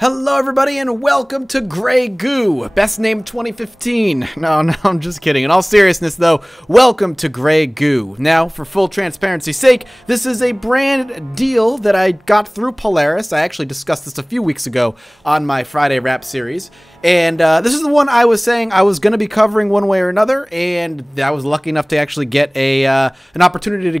Hello, everybody, and welcome to Grey Goo, best name 2015. No, no, I'm just kidding. In all seriousness, though, welcome to Grey Goo. Now, for full transparency's sake, this is a brand deal that I got through Polaris. I actually discussed this a few weeks ago on my Friday Wrap series. And uh, this is the one I was saying I was going to be covering one way or another, and I was lucky enough to actually get a uh, an opportunity to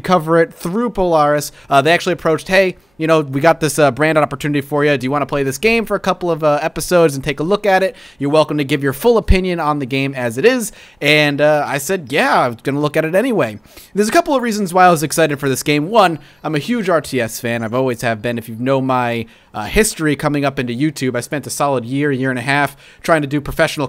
cover it through Polaris. Uh, they actually approached, hey, you know, we got this uh, brand opportunity for you. Do you want to play this game for a couple of uh, episodes and take a look at it? You're welcome to give your full opinion on the game as it is. And uh, I said, yeah, I was going to look at it anyway. There's a couple of reasons why I was excited for this game. One, I'm a huge RTS fan. I've always have been. If you know my uh, history coming up into YouTube, I spent a solid year, year and a half trying to do professional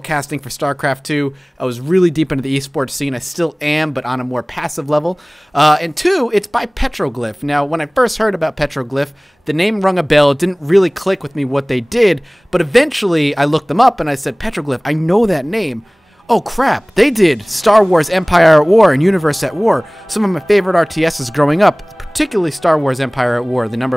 casting for StarCraft 2. I was really deep into the esports scene. I still am, but on a more passive level. Uh, and two, it's by Petroglyph. Now, when I first heard about Petroglyph, the name rung a bell. It didn't really click with me what they did, but eventually I looked them up and I said, Petroglyph, I know that name. Oh crap, they did Star Wars Empire at War and Universe at War. Some of my favorite RTSs growing up, particularly Star Wars Empire at War. The number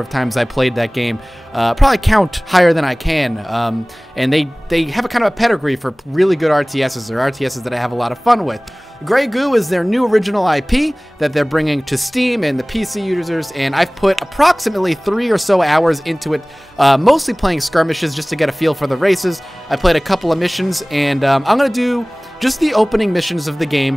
of times I played that game uh, probably count higher than I can. Um, and they, they have a kind of a pedigree for really good RTSs or RTSs that I have a lot of fun with. Grey Goo is their new original IP that they're bringing to Steam and the PC users, and I've put approximately three or so hours into it, uh, mostly playing skirmishes just to get a feel for the races. I played a couple of missions, and um, I'm going to do just the opening missions of the game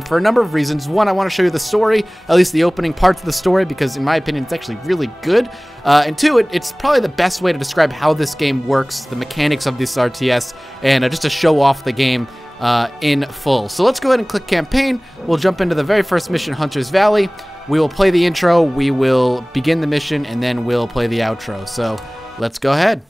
for a number of reasons. One, I want to show you the story, at least the opening parts of the story, because in my opinion, it's actually really good. Uh, and two, it, it's probably the best way to describe how this game works, the mechanics of this RTS, and uh, just to show off the game uh, in full. So let's go ahead and click campaign. We'll jump into the very first mission, Hunter's Valley. We will play the intro, we will begin the mission, and then we'll play the outro. So let's go ahead.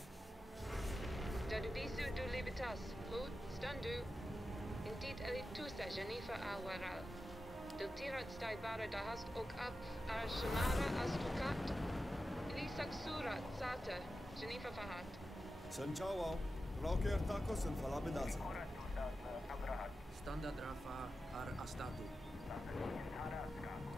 Rafa arrestatu.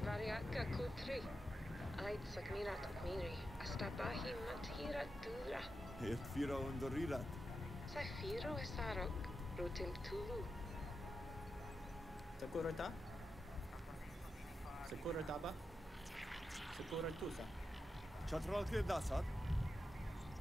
Ivariaka kutri. Aitsak mirat miri. Astabahi matira dura. Efira undorirat. Safiro esarok. Rutim tulu. Securita? Securitaba? Securitusa? Čatral kde dasat?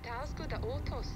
Tasku da otos.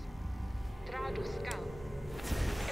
Tradu skal.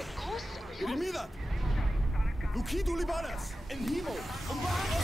E kos... Primidat! Lukidu Libanas! En Himo! Umbahan!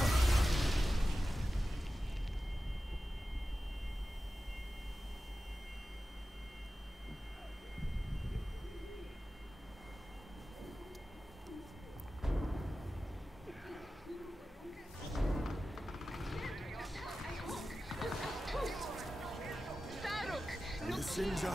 Saruk. Sinja.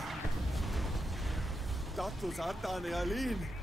Tatus Atane Alin. Dulkapani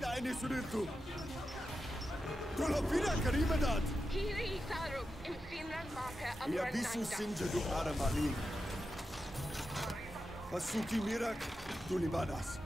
da Ene Suritu. Tulapira Karibadat. Hiri Saruk. In Finland Maka Ia bisu Sinja du Aramali. Pasuki Mirak du Libanas.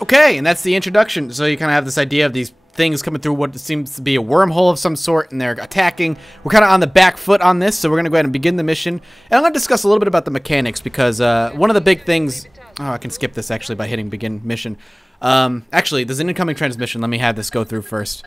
Okay, and that's the introduction. So you kind of have this idea of these things coming through what seems to be a wormhole of some sort, and they're attacking. We're kind of on the back foot on this, so we're going to go ahead and begin the mission. And I'm going to discuss a little bit about the mechanics, because uh, one of the big things... Oh, I can skip this, actually, by hitting begin mission. Um, actually, there's an incoming transmission. Let me have this go through first.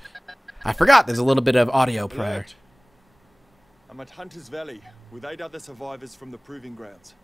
I forgot there's a little bit of audio prior. Alert. I'm at Hunter's Valley with eight other survivors from the proving grounds.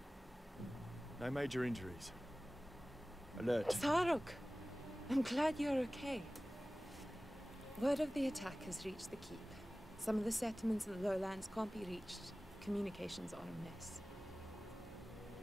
No major injuries. Alert. Sarok, I'm glad you're okay. Word of the attack has reached the keep. Some of the settlements in the lowlands can't be reached. Communications are a mess.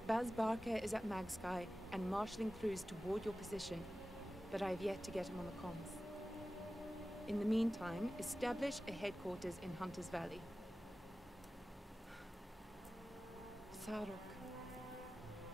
Baz Barker is at Magsky and marshalling crews toward your position, but I've yet to get him on the comms. In the meantime, establish a headquarters in Hunter's Valley. Sarok,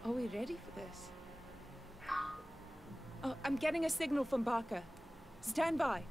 are we ready for this? Oh, I'm getting a signal from Barker. Stand by.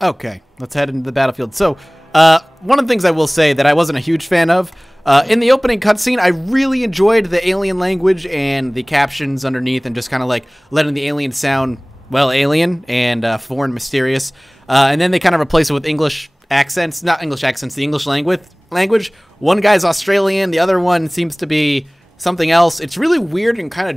Okay, let's head into the battlefield. So, uh, one of the things I will say that I wasn't a huge fan of, uh, in the opening cutscene, I really enjoyed the alien language and the captions underneath and just kind of like letting the alien sound, well, alien and uh, foreign, mysterious. Uh, and then they kind of replace it with English accents, not English accents, the English language. Language. One guy's Australian, the other one seems to be something else. It's really weird and kind of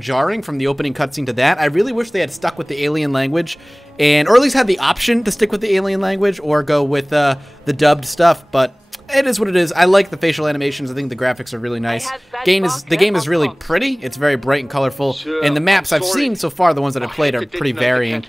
jarring from the opening cutscene to that. I really wish they had stuck with the alien language, and or at least had the option to stick with the alien language or go with uh, the dubbed stuff. But it is what it is. I like the facial animations. I think the graphics are really nice. Game is the game is really pretty. It's very bright and colorful, Sure, and the maps I'm I've seen so far, the ones that I've played, are pretty detonate the varying.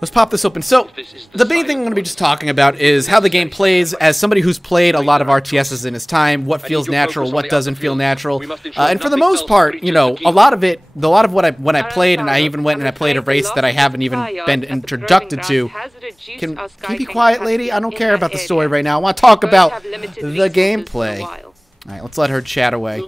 Let's pop this open. So, the the main thing I'm going to be just talking about is how the game plays. As somebody who's played a lot of RTSs in his time, what feels natural, what doesn't feel natural, We must ensure uh, and for the most part, you know, a lot of it, a lot of what I when I played and I even went and I played a race that I haven't even been introduced to. grounds has reduced Can, can you be quiet, lady? I don't care about the story right now. I want to talk about the resources for a gameplay. All right, let's let her chat away.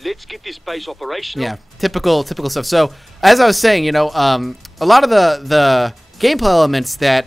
We'll make do. Let's get this base operational. Yeah, typical, typical stuff. So, as I was saying, you know, um, a lot of the the gameplay elements that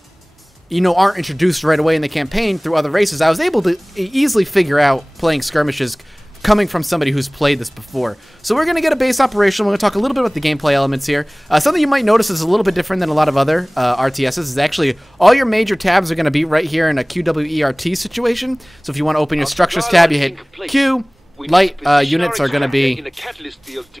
you know aren't introduced right away in the campaign through other races, I was able to easily figure out playing skirmishes coming from somebody who's played this before. So we're gonna get a base operation. We're gonna talk a little bit about the gameplay elements here. Uh, something you might notice is a little bit different than a lot of other uh, RTSs. Is actually all your major tabs are gonna be right here in a QWERT situation. So if you want to open your structures tab, you hit Q. Light uh, units are gonna be in the catalyst field to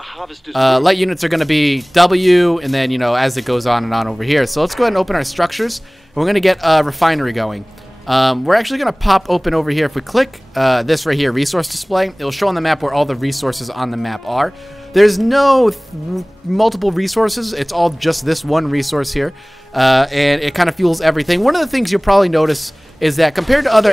harvesters uh, light units are going to be W, and then, you know, as it goes on and on over here. So let's go ahead and open our structures. And we're going to get a refinery going. Um, we're actually going to pop open over here. If we click uh, this right here, resource display, it will show on the map where all the resources on the map are. There's no th multiple resources. It's all just this one resource here. Uh, and it kind of fuels everything. One of the things you'll probably notice is that compared to other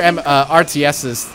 M uh, RTSs,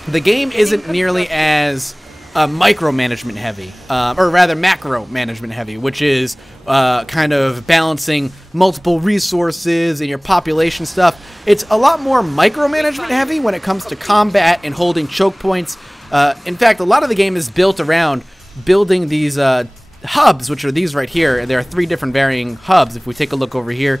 the game isn't nearly as uh, micromanagement heavy, um, or rather macro management heavy, which is uh, kind of balancing multiple resources and your population stuff. It's a lot more micromanagement heavy when it comes to combat and holding choke points. Uh, in fact, a lot of the game is built around building these uh, hubs, which are these right here. There are three different varying hubs. If we take a look over here,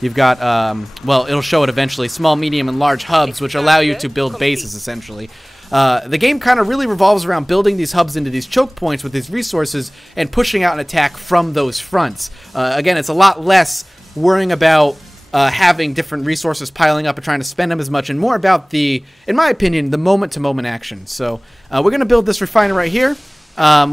you've got, um, well, it'll show it eventually, small, medium, and large hubs, which allow you to build bases, essentially. Uh, the game kind of really revolves around building these hubs into these choke points with these resources and pushing out an attack from those fronts. Uh, again, it's a lot less worrying about uh, having different resources piling up and trying to spend them as much, and more about the, in my opinion, the moment-to-moment action. So uh, we're going to build this refiner right here. Um,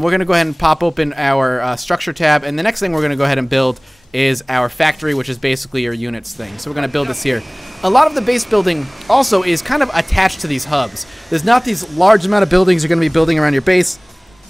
we're going to go ahead and pop open our uh, structure tab, and the next thing we're going to go ahead and build is our factory, which is basically your units thing. So we're going to build this here. A lot of the base building also is kind of attached to these hubs. There's not these large amount of buildings you're going to be building around your base.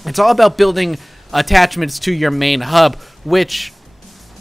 It's all about building attachments to your main hub, which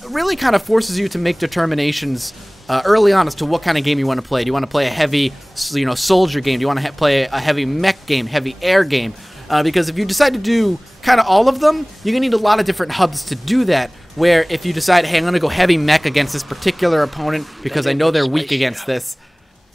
really kind of forces you to make determinations uh, early on as to what kind of game you want to play. Do you want to play a heavy, you know, soldier game? Do you want to play a heavy mech game, heavy air game? Uh, because if you decide to do kind of all of them, you're gonna need a lot of different hubs to do that. Where if you decide, hey, I'm gonna go heavy mech against this particular opponent because I know they're weak against this,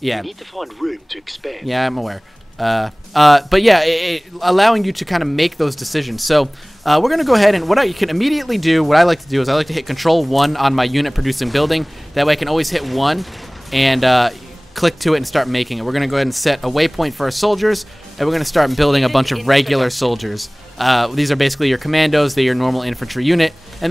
yeah, We need to find room to expand. yeah, I'm aware. Uh, uh, but yeah, it, it, allowing you to kind of make those decisions. So uh, we're gonna go ahead and what I, you can immediately do. What I like to do is I like to hit Control One on my unit producing building. That way I can always hit one and uh, click to it and start making it. We're gonna go ahead and set a waypoint for our soldiers, and we're gonna start building a bunch of regular soldiers. Uh, these are basically your commandos. They're your normal infantry unit, and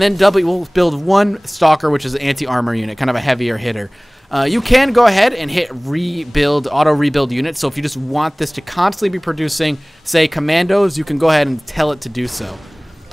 then W will build one stalker, which is an anti-armor unit, kind of a heavier hitter. Uh, you can go ahead and hit rebuild, auto rebuild units. So if you just want this to constantly be producing, say, commandos, you can go ahead and tell it to do so.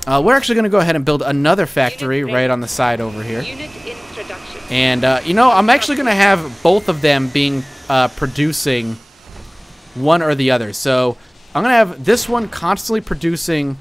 Uh, we're actually going to go ahead and build another factory right on the side over here. And, uh, you know, I'm actually going to have both of them being uh, producing one or the other. So I'm going to have this one constantly producing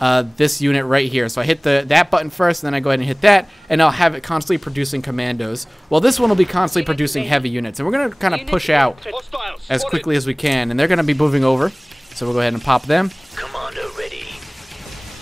uh, this unit right here. So I hit the that button first, and then I go ahead and hit that, and I'll have it constantly producing commandos. Well, this one will be constantly Unit producing ready. heavy units. And we're going to kind of push out Hostiles as spotted. quickly as we can. And they're going to be moving over. So we'll go ahead and pop them. Commander ready.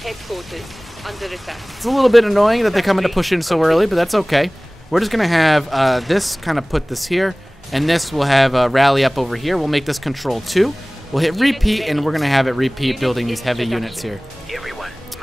Headquarters under attack. It's a little bit annoying that they come in to push in so early, but that's okay. We're just going to have uh, this kind of put this here, and this will have a rally up over here. We'll make this control 2. We'll hit repeat, and we're going to have it repeat building these heavy units here.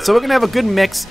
So we're going to have a good mix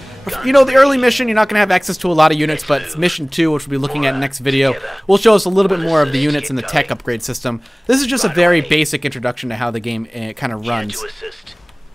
you know, the early mission, you're not going to have access to a lot of units, but it's mission two, which we'll be looking at in next video, will show us a little bit more of the units and the tech upgrade system. This is just a very basic introduction to how the game uh, kind of runs.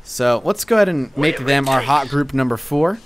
So let's go ahead and make them our hot group number four.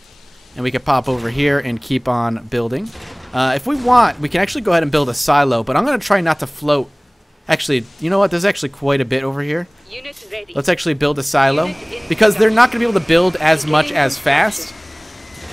And we can pop over here and keep on building. Uh, if we want, we can actually go ahead and build a silo, but I'm going to try not to float. Actually, you know what? There's actually quite a bit over here. Let's actually build a silo. Because they're not going to be able to build as much as fast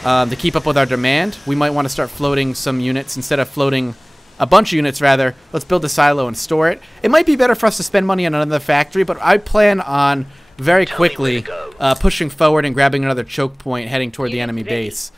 um, to keep up with our demand. We might want to start floating some units instead of floating a bunch of units rather. Let's build a silo and store it. It might be better for us to spend money on another factory, but I plan on very quickly uh, pushing forward and grabbing another choke point heading toward the enemy base.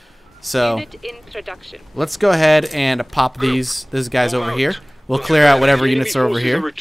So Unit in production. let's go ahead and pop these these guys over here. We'll clear out whatever units are over here.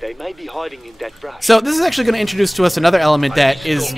They may be hiding in that brush. So this is actually going to introduce to us another element that is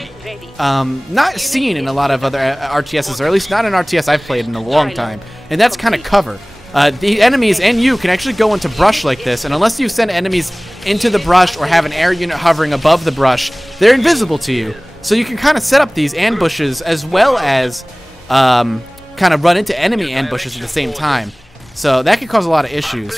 um, not seen in a lot of other uh, RTSs, or at least not an RTS I've played in a long time, and that's kind of cover. Uh, the enemies and you can actually go into brush like this, and unless you send enemies into the brush or have an air unit hovering above the brush, they're invisible to you. So you can kind of set up these ambushes as well as um, kind of run into enemy ambushes at the same time. So that could cause a lot of issues.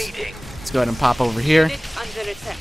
Let's go ahead and pop over here. Unit under attack.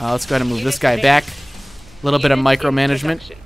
Uh, let's go ahead and move this guy back. A little bit of micromanagement. production.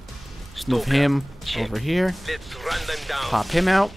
Move him over here. Let's run them down. Pop him out.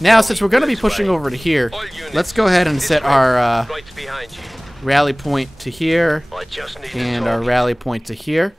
Now, since we're going to be pushing over to here, let's go ahead and set our uh, Right behind you. rally point to here just and our rally point to here.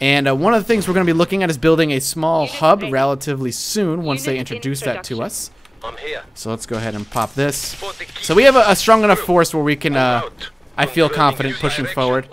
Give me the word. And uh, one of the things we're going to be looking at is building a small Unit hub ready. relatively soon once they Unit in introduce that to us. I'm here. So let's go ahead and pop this. For the key. So we have a, a strong enough force where we can, uh, I feel confident pushing forward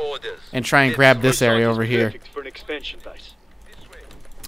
and try and grab this area over here. Perfect for an expansion base.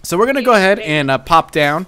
So we're going to go ahead and uh, pop down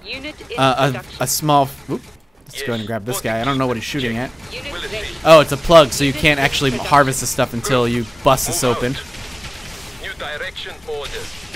uh, a, a small... Oop, let's go ahead and grab this guy. I don't know what he's shooting at. Unit Will it ready. be? Oh, it's a plug, so you can't actually harvest the stuff until you bust this open.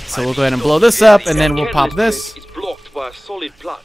So we'll go ahead and blow this up, and then we'll pop this. It's blocked by a solid plug.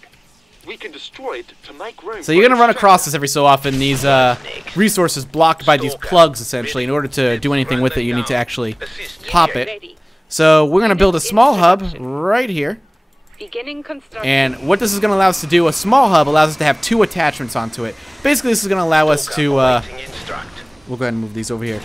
We can destroy it to make room. So you're gonna run across this every so often. These uh, resources blocked by these plugs, essentially. In order to do anything with it, you need to actually pop it. So we're gonna build a small hub right here. And what this is gonna allow us to do, a small hub allows us to have two attachments onto it. Basically, this is gonna allow us to. Uh, we'll go ahead and move these over here.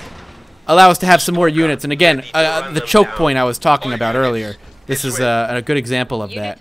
Allow us to have some more units. And again, uh, the choke point I was talking about earlier. This is uh, a good example of that.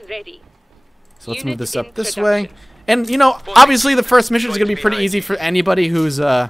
So let's move this up this way. And you know, obviously the first mission is gonna be pretty easy for anybody who's uh,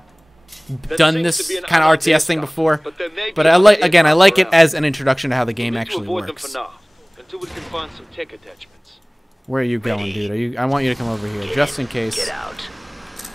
done this to be an kind of RTS thing before. But, there may be But I like again, I like it as an introduction to how the game We need to actually works. them for now, until we can find some tech attachments. Where are you going, dude? Are you? I want you to come over here, just in case.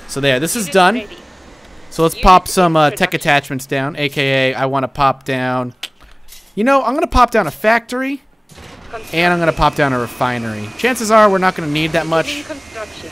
So there, this is done. Ready. So let's pop some uh, tech attachments down, aka I want to pop down. You know, I'm gonna pop down a factory, and I'm gonna pop down a refinery. Chances are we're not gonna need that much. Construction.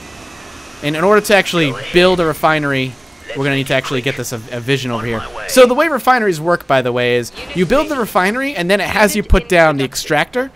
And in order to actually build a refinery, we're going to need to actually get this a, a vision over here. So the way refineries work, by the way, is you build the refinery, and then it has you put down the extractor,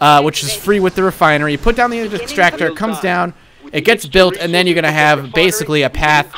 uh, which is free with the refinery. You put down the extractor, it comes down, it gets built, and then you're going to have basically a path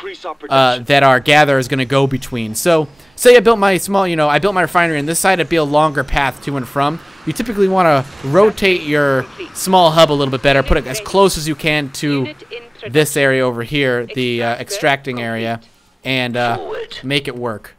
uh, that our gatherer is going to go between. So say I built my small, you know, I built my refinery, and this side it'd be a longer path to and from. You typically want to rotate your small hub a little bit better, put it as close as you can to Unit in production. this area over here, the uh, extracting area, and uh, make it work.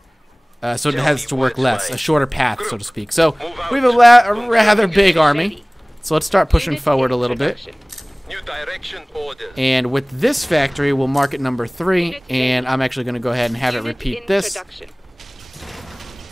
Uh, so it has to work less, a shorter path, so to speak. So we have a, la- a rather big army. So let's start pushing forward a little bit. Production. New direction orders. And with this factory, we'll mark it number three, Unit and. I'm actually going to go ahead and have it repeat this.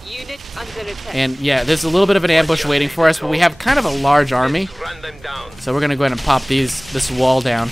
Unit under. And yeah, there's a little bit of an ambush waiting for us, but we have kind of a large army. Let's run them down. So we're gonna go ahead and pop these this wall down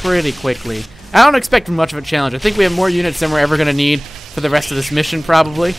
pretty quickly. I don't expect much of a challenge. I think we have more units than we're ever gonna need for the rest of this mission probably.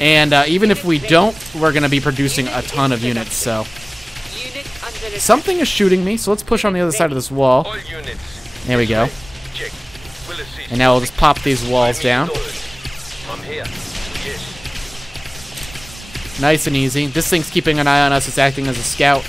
And uh, even if we don't, we're gonna be producing a ton of units. So Unit under attack. Something is shooting me. So let's push on the other side of this wall. There we go. Check. Will assist. And now we'll just pop these walls down. I'm here. Yes. Nice and easy. This thing's keeping an eye on us. It's acting as a scout.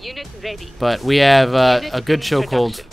Unit ready. But we have uh, a good in chokehold. production.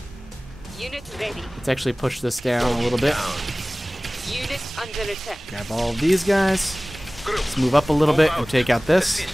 Ready. Let's actually push this down a little bit. Unit under attack. Grab all of these guys. Let's move up a little bit and take out this.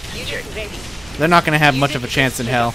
Assist. Unit Check. ready. They're not going to have much of a chance in hell.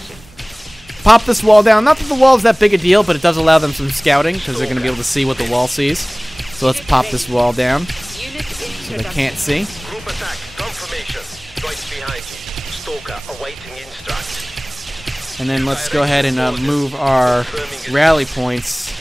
pop this wall down. Not that the wall is that big a deal, but it does allow them some scouting because they're going to be able to see what the wall sees. So let's pop this wall down so they can't see. Group attack, confirmation. Right behind you. Stalker awaiting instruct. And then let's go ahead and uh, move our rally points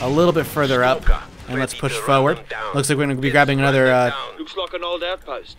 a little bit further up. And let's push forward. Looks like we're going to be grabbing another uh, Looks like an old outpost.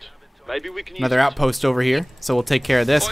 Maybe we can another outpost over here. So we'll take care of this.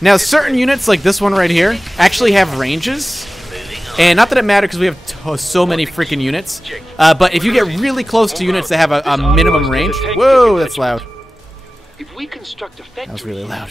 Now, certain units like this one right here actually have ranges. And not that it matters because we have so many freaking units. Uh, but if you get really close to units that have a, a minimum range, whoa, that's loud. If we construct a factory, That was really loud.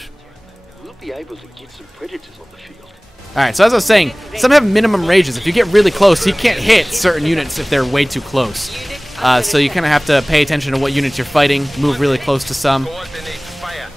we'll be able to get some predators on the field. All right, so as I was saying, some have minimum ranges. If you get really close, he can't hit certain units if they're way too close. Unit Uh, so you kind of have to pay attention to what units you're fighting, move really close to some. Coordinate fire.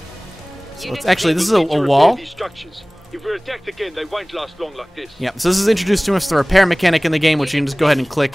Unit it's actually- this is a- We need to a wall. These structures. If we're attacked again, they won't last long like this. Yep, so this is introduced to us the repair mechanic in the game, which you can just go ahead and click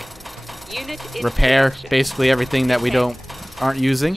repair basically everything that we don't aren't using.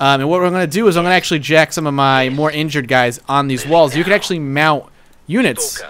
Um, and what we're going to do is I'm going to actually jack some of my more injured guys on these walls. You can actually mount units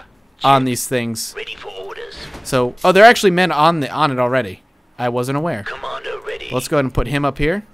on these things. Ready for orders. So, oh, they're actually men on the on it already. I wasn't aware. Commander ready. Let's go ahead and put him up here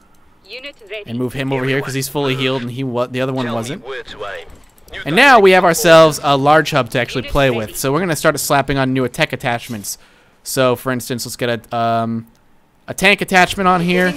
Unit ready. and move him over here because he's fully healed and he what the other one Tell wasn't. Me where to aim. New And now we have ourselves a large hub to actually play with. So we're going to start slapping on new tech attachments. So for instance, let's get a um, a tank attachment on here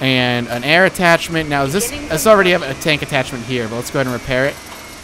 and an air attachment. Now is this this already have a tank attachment here, but let's go ahead and repair it.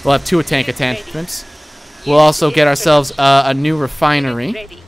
We'll have two tank attachments. We'll also get ourselves uh, a new Unit refinery ready.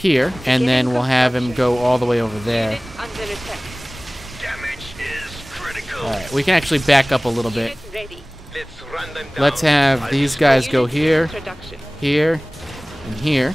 Here, and then we'll have him go all the way over there. Unit under attack. Damage is critical. All right, we can actually back up a little bit. Let's run them down. Let's have these guys go here, here, and here.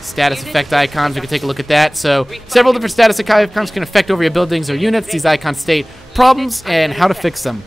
Status effect icons. We can take a look at that. So several different status icons can affect over your buildings or units. These icons state problems and how to fix them.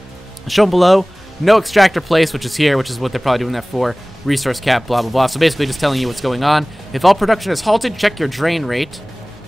Shown below, no extractor place, which is here, which is what they're probably doing that for. Resource cap, blah, blah, blah. So basically just telling you what's going on. If all production is halted, check your drain rate.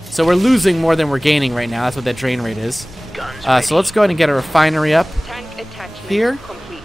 So we're losing more than we're gaining right now. That's what that drain rate is. Uh, so let's go ahead and get a refinery up. Tank attachment Here. complete.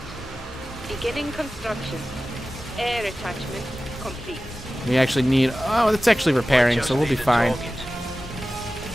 Beginning construction. Air attachment complete. We actually need... Oh, it's actually repairing, so we'll be fine.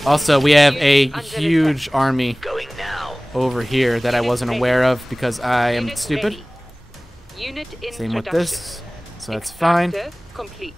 Also, we have a huge army Going now. over here that I wasn't aware of because I am Unit stupid. Unit Same with this. So that's fine. Complete.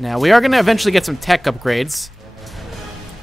Now, we are going to eventually get some tech upgrades.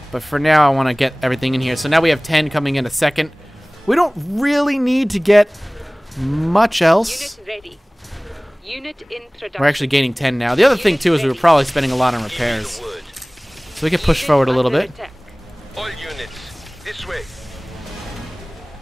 But for now, I want to get everything in here. So now we have 10 coming in a second. We don't really need to get much else. Unit ready. Unit introduction. We're actually gaining 10 now. The other thing, too, is we were probably spending a lot on repairs. So we can push Unit forward a little bit. attack. All units, this way.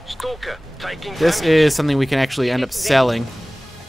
Stalker, taking This damage. is something we can actually end up selling.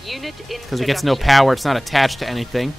Unit Because it gets no power. It's not attached to anything.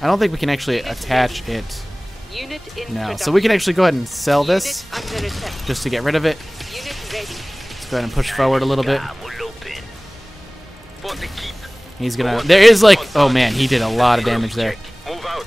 I don't think we can actually attach it. Unit No. So we can actually go ahead and sell this Unit under attack. just to get rid of it. Unit ready. Let's go ahead and push forward a little bit. Will open. For the keep. He's gonna. There is like. Oh man, he did a lot of damage there. Check. Move out.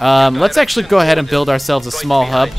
Um, let's actually go ahead and build ourselves a small hub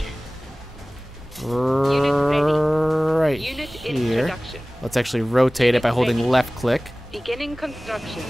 right here. Let's actually rotate it by holding left click. Beginning construction.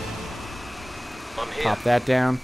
I'm here. Pop that down.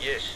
Yes.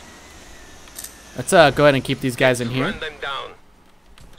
Let's uh go ahead and keep these guys in here. Them down.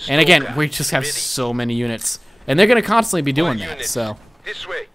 And again, we just have ready. so many units, and they're gonna constantly be doing that. So, This way.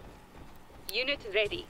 Unit ready.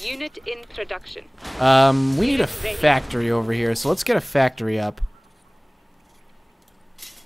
Unit introduction. um, we need a factory over here. So let's get a factory up.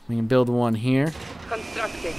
We can build one here Constructing.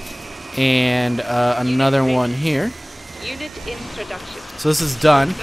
and uh, another one here. Unit introduction. So this is done.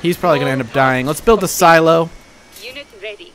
He's probably gonna end up dying. Let's build a silo. Unit ready.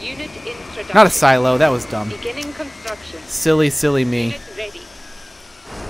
Unit introduction. Not a silo. That was dumb. Beginning construction. Silly, silly me. Unit ready.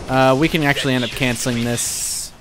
Uh, we can actually end up canceling this.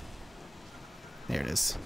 There it is.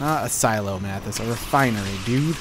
Not a silo, Mathas. A refinery, dude.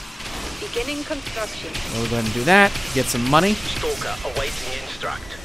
Beginning construction. We'll go ahead and do that. Get some money. Stalker awaiting instruct.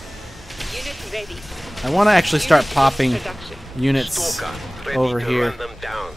Unit ready. I want to actually start Unit popping introduction. units Stalker over here. run them down.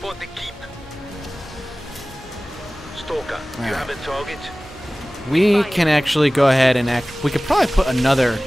For the keep. Stalker, you have a target. We can actually go ahead and act. We could probably put another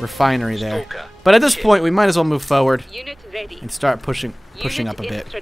refinery there. Stalker. But at this point, we might as well move forward Unit ready. and start pushing pushing Unit up a bit.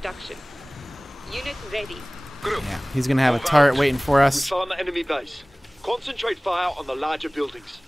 Unit ready. Group. Yeah, he's gonna have a turret waiting for We us. found the enemy base. Concentrate fire on the larger buildings.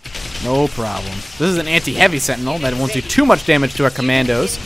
No problem. This is an anti-heavy sentinel that won't do too much damage to our commandos.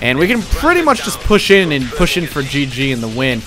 And we can pretty much just push in and push in for GG in the win.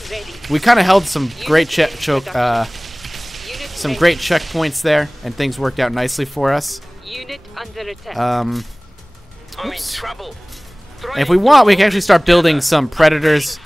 We kind of held some great choke, uh, some great checkpoints there, and things worked out nicely for us. Um, if we want, we can actually start building some predators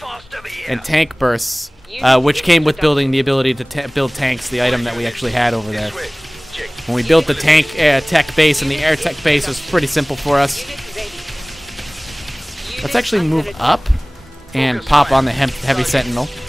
and tank bursts, uh, which came with building the ability to build tanks, the item that we actually had over there. This way. Check. When we built the tank uh, tech base and the air tech base, it was pretty simple for us. Unit ready. Unit Let's actually move up and pop on the heavy sentinel. Taking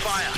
fire.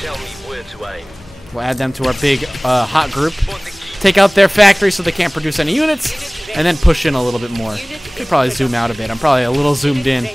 Tell me where to aim. We'll add them to our big uh, hot group. Want the key? Take out their factory so they can't produce any units, and then push in a little bit more. Could probably zoom out a bit. I'm probably a little zoomed in.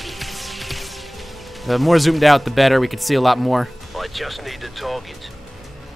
The more zoomed out, the better. We could see a lot more. I just need a target.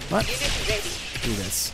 What? Do this.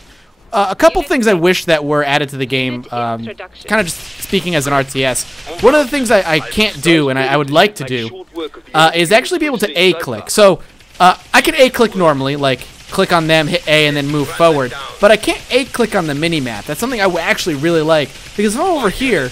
Uh, a couple things I wish that were added to the game, um, kind of just speaking as an RTS. One of the things I, I can't do, and I, I would like to do, uh, is actually be able to A-click. So, uh, I can A-click normally, like, click on them, hit A, and then move forward. But I can't A-click on the mini-map. That's something I would actually really like. Because if I'm over here,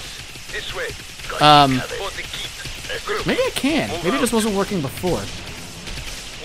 This way. Got Um, you covered. Want the key? A group. maybe I can. Maybe it just wasn't working before.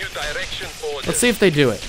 New direction order. Let's see if they do it.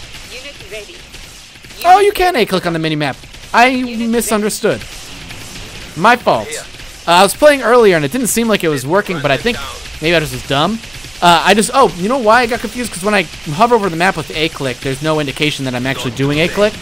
Unit ready. Oh, you can A-click on the mini-map. I misunderstood. My fault. Uh, I was playing earlier and it didn't seem like it was working, but I think maybe I was just was dumb. Uh, I just, oh, you know why I got confused? Because when I hover over the map with A-click, there's no indication that I'm actually doing A-click.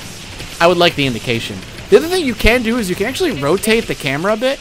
I would like the indication. The other thing you can do is you can actually rotate the camera a bit,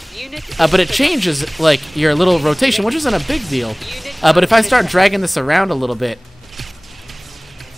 uh, but it changes, like, your little rotation, which isn't a big deal. Uh, but if I start dragging this around a little bit,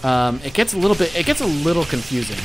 um, it gets a little bit, it gets a little confusing.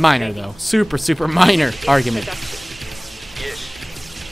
Minor, though. Super, super minor argument.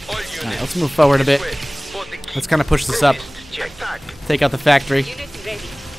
All. Alright, let's move forward a bit. This way. Want the key? Let's kind of push this up, Promised. Check back. take out the factory.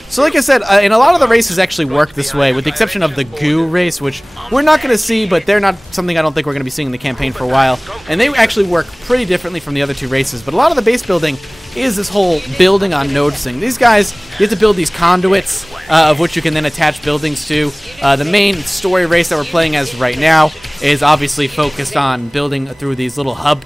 So like I said, uh, and a lot of the races actually work this way, with the exception of the goo race, which we're not going to see, but they're not something I don't think we're going to be seeing in the campaign for a while. And they actually work pretty differently from the other two races. But a lot of the base building is this whole building on nodes thing. These guys, you have to build these conduits, uh, of which you can then attach buildings to. Uh, the main story race that we're playing as right now is obviously focused on building through these little hub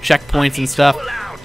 checkpoints and stuff,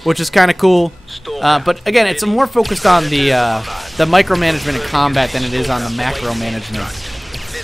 which is kind of cool. Uh, but again, it's more focused on the uh, the micromanagement and combat than it is on the macro management.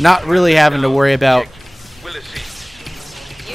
Not really having to worry about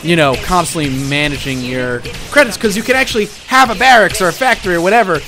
you know constantly managing your credits because you can actually have a barracks or a factory or whatever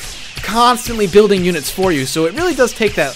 constantly building units for you. So it really does take that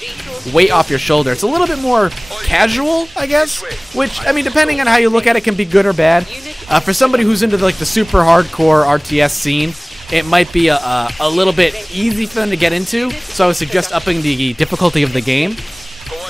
weight off your shoulder. It's a little bit more casual, I guess. Which I mean, depending on how you look at it, can be good or bad. Uh, for somebody who's into like the super hardcore RTS scene, it might be a, a, a little bit easy for them to get into. So I would suggest upping the difficulty of the game.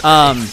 Um.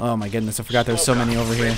Oh my goodness, I forgot there's so many over here.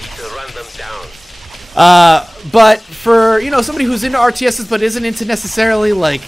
Uh, but for you know somebody who's into RTSs but isn't into necessarily like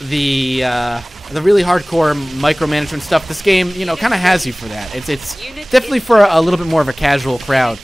the uh, the really hardcore micromanagement stuff, this game you know kind of has you for that. It's it's definitely for a, a little bit more of a casual crowd,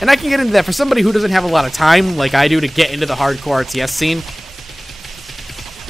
and I can get into that for somebody who doesn't have a lot of time like I do to get into the hardcore RTS scene.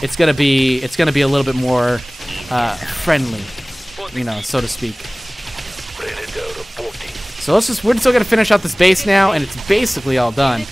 It's gonna be it's gonna be a little bit more uh, friendly, you know, so to speak. So let's just we're still gonna finish out this base now, and it's basically all done.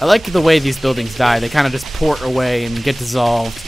Unit introduction. I like the way these buildings die. They kind of just port away and get dissolved.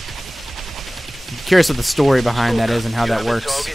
I'm curious what the story behind that is and how that works.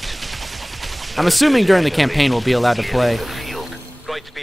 I'm assuming during the campaign we'll be allowed to play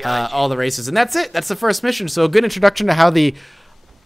uh, all the races, and that's it. That's the first mission. So a good introduction to how the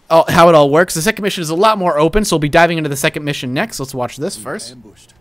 uh, how it all works. The second mission is a lot more open, so we'll be diving into the second mission next. Let's watch this first. Ambushed.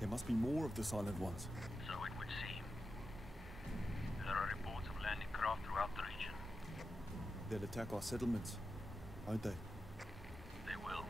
There must be more of the silent ones. So it would seem. There are reports of landing craft throughout the region. They'll attack our settlements, won't they? They will.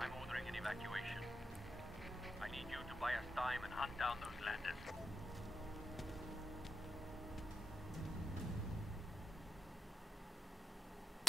I'm ordering an evacuation. I need you to buy us time and hunt down those landers.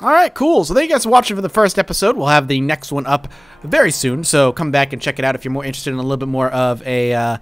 All right, cool. So thank you guys for watching for the first episode. We'll have the next one up very soon. So come back and check it out if you're more interested in a little bit more of a uh,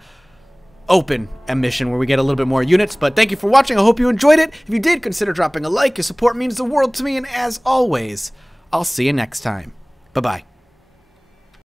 open a mission where we get a little bit more units. But thank you for watching. I hope you enjoyed it. If you did, consider dropping a like. Your support means the world to me. And as always, I'll see you next time. Bye bye.